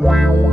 Wow.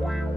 Wow.